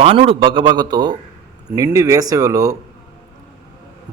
బాణుడు బగబగతో నిండి వేసవిలో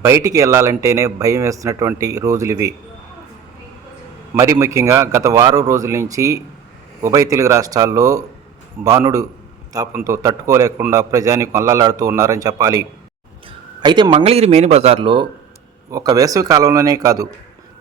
బయటికి వెళ్ళాలంటేనే భయం వేస్తున్నటువంటి రోజులు ఇవి. మరి ముఖ్యంగా గత వారం రోజుల నుంచి ఉభయ తెలుగు రాష్ట్రాల్లో బాణుడు తాపంతో తట్టుకోలేకుండా ప్రజానికి అల్లాడుతూ ఉన్నారని చెప్పాలి. అయితే మంగళగిరి మేని బజార్లో ఒక వేసవి కాలంలోనే కాదు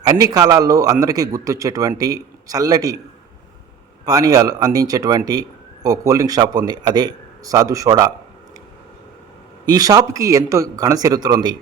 అన్ని కాలాల్లో అందరికీ గుర్తొచ్చేటువంటి చల్లటి పానీయాలు అందించేటువంటి ఓ కూల్ డ్రింక్ షాప్ ఉంది. అదే సాధు సోడా ఈ షాప్కి ఎంతో ఘన చరిత్ర ఉంది.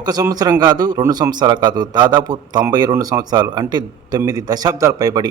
ఒక సంవత్సరం కాదు రెండు సంవత్సరాలు కాదు దాదాపు తొంభై రెండు సంవత్సరాలు అంటే తొమ్మిది దశాబ్దాలు పైబడి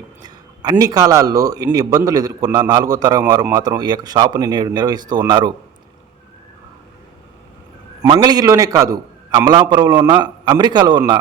అన్ని కాలాల్లో ఎన్ని ఇబ్బందులు ఎదుర్కొన్న నాలుగో తరం వారు మాత్రం ఈ యొక్క షాపుని నేడు నిర్వహిస్తూ ఉన్నారు. మంగళగిరిలోనే కాదు అమలాపురంలో ఉన్న అమెరికాలో ఉన్న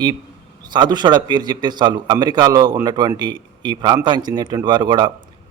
ఈ సాధుషడ పేరు చెప్తే చాలు. అమెరికాలో ఉన్నటువంటి ఈ ప్రాంతానికి చెందినటువంటి వారు కూడా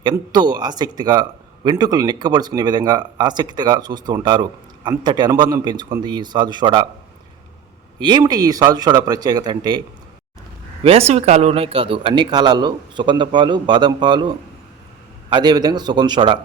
ఎంతో ఆసక్తిగా వెంట్రుకలు నిక్కబడుచుకునే విధంగా ఆసక్తిగా చూస్తూ ఉంటారు. అంతటి అనుబంధం పెంచుకుంది ఈ సాధుషోడ ఏమిటి ఈ సాధుషోడ ప్రత్యేకత అంటే? వేసవి కాలంలోనే కాదు అన్ని కాలాల్లో సుగంధ పాలు బాదం పాలు అదేవిధంగా సుగంధ సోడా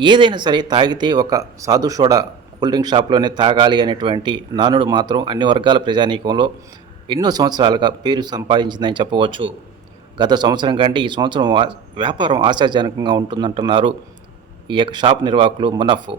ఏదైనా సరే తాగితే ఒక సాధు సోడా కూల్ డ్రింక్ షాప్లోనే తాగాలి అనేటువంటి నానుడు మాత్రం అన్ని వర్గాల ప్రజానీకంలో ఎన్నో సంవత్సరాలుగా పేరు సంపాదించిందని చెప్పవచ్చు. గత సంవత్సరం కంటే ఈ సంవత్సరం వ్యాపారం ఆశాజనకంగా ఉంటుందంటున్నారు. ఈ యొక్క షాప్ నిర్వాహకులు మునఫ్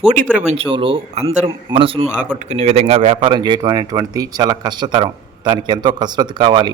పోటీ ప్రపంచంలో అందరం మనసులను ఆకట్టుకునే విధంగా వ్యాపారం చేయటం అనేటువంటిది చాలా కష్టతరం. దానికి ఎంతో కసరత్తు కావాలి.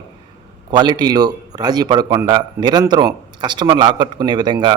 క్వాలిటీలో రాజీ పడకుండా నిరంతరం కస్టమర్లు ఆకట్టుకునే విధంగా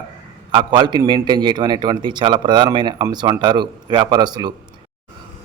ఆ క్వాలిటీని మెయింటైన్ చేయడం అనేటువంటిది చాలా ప్రధానమైన అంశం అంటారు వ్యాపారస్తులు.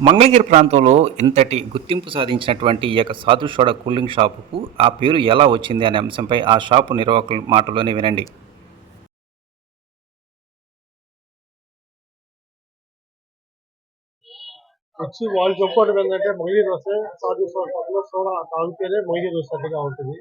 మంగళగిరి ప్రాంతంలో ఇంతటి గుర్తింపు సాధించినటువంటి ఈ యొక్క సాధు సోడా కూలింగ్ షాపుకు ఆ పేరు ఎలా వచ్చింది అనే అంశంపై ఆ షాపు నిర్వాహకుల మాటలోనే వినండి. వచ్చి వాళ్ళు చెప్పుకోవడం ఏంటంటే మొయిదీ వస్తే సాధు సోడా సోడా తాగితేనే మొయిదీ వస్తట్టుగా ఉంటుంది.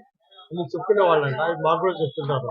అని చెప్పుకునే వాళ్ళంట. అది మాకు కూడా చెప్తుంటారు.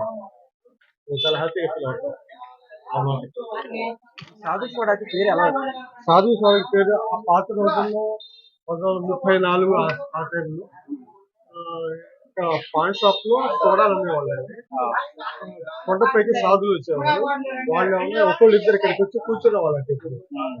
చాలా హ్యాపీగా ఫీల్ ఆ మాట. సాధు సోడాకి పేరు ఎలా వచ్చింది? సాధు సోడా పేరు ఆ పాత రోజుల్లో ముప్పై నాలుగు ఆ ఆ టైంలో. ఆ, పాన్ షాప్లో సోడాలు అమ్మేవాళ్ళండి కొండపైకి సాధువులు వచ్చేవాళ్ళు. వాళ్ళు ఒకళ్ళు ఇద్దరు ఇక్కడికి వచ్చి కూర్చునే వాళ్ళంట ఇప్పుడు.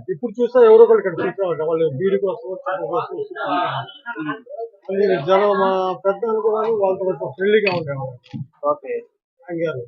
ఇప్పుడు చూస్తే ఎవరో ఒకళ్ళు ఇక్కడ కూర్చోవాలంట వాళ్ళు బీడి కోసం కూర్చునేవాళ్ళు. జనం మా పెద్దలు కూడా వాళ్ళతో కొంచెం ఫ్రెండ్లీగా ఉండేవాళ్ళు. ఓకే. అయ్యారు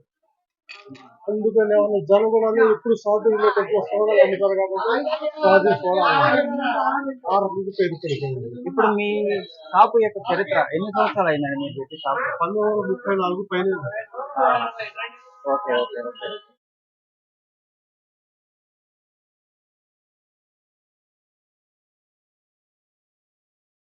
అందుకని ఏమన్నా జనం కూడా ఇప్పుడు సోడాలు అమ్ముతారు కాబట్టి పేరు ఇప్పుడు మీ షాపు యొక్క చరిత్ర ఎన్ని సంవత్సరాలు అయిందండి మీరు పెట్టి షాపు పంతొమ్మిది వందల ముప్పై నాలుగు పైన ఓకే ఓకే ఓకే.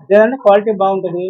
అదేనండి క్వాలిటీ బాగుంటుంది.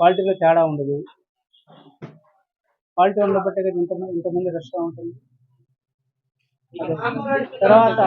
క్వాలిటీలో తేడా ఉండదు. క్వాలిటీ ఉండబట్టే కదా ఇంత ఇంతమంది రష్గా ఉంటుంది తర్వాత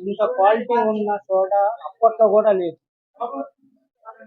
ఇంత క్వాలిటీ ఉన్న సోడా అప్పట్లో కూడా లేదు.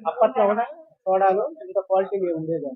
అప్పట్లో కూడా సోడాలు ఇంత క్వాలిటీ ఉండేది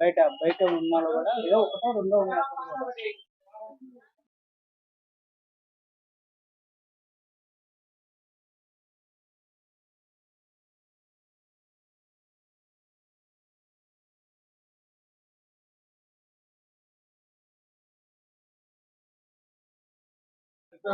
బయట బయట ఉన్నాలో కూడా ఏదో ఒకటో రెండో ఉన్నాయి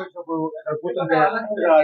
ఇప్పుడు కూర్చుంటే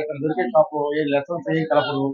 ఇక్కడ దొరికే షాప్ ఏ లెసన్స్ ఏం కలపరు.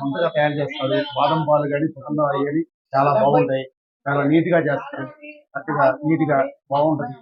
సొంతగా తయారు చేస్తారు. బాదం పాలు కానీ సుగంధం అవి కానీ చాలా బాగుంటాయి. చాలా నీట్గా చేస్తారు. కరెక్ట్గా నీట్గా బాగుంటది.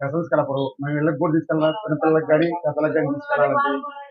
లెసన్స్ కలపరు. మేము ఇళ్ళకి కూడా తీసుకెళ్ళాలి? చిన్నపిల్లలకు కానీ పెద్దలకు కానీ తీసుకెళ్ళాలంటే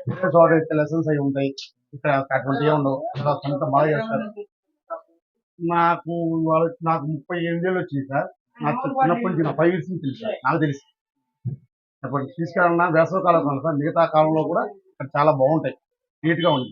వేరే చోట అయితే లెసన్స్ అయి ఉంటాయి. ఇక్కడ అటువంటివి ఉండవు. చాలా సొంత బాగా చేస్తారు. నాకు వాళ్ళ నాకు ముప్పై ఎనిమిదేళ్ళు వచ్చింది సార్. నాకు చిన్నప్పటి నుంచి నా ఫైవ్ ఇయర్స్ నుంచి తెలుసు నాకు తెలుసు. ఇప్పుడు తీసుకెళ్ళిన వేసవి కాలం సార్ మిగతా కాలంలో కూడా ఇక్కడ చాలా బాగుంటాయి. నీట్గా ఉంది.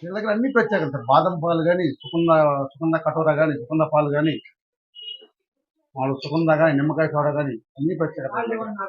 వీళ్ళ దగ్గర అన్ని ప్రత్యేకత సార్. బాదం పాలు కానీ సుకుంద సుకుంద కటోరా కానీ సుకుంద పాలు కానీ వాళ్ళు సుకుంద కానీ నిమ్మకాయ సోడా కానీ అన్ని ప్రత్యేకత.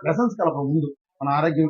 లెసన్స్ కలప ముందు. మన ఆరోగ్యం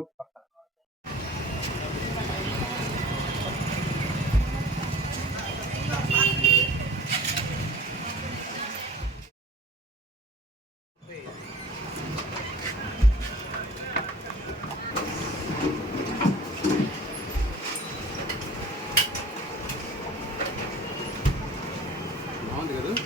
బాగుంది కదా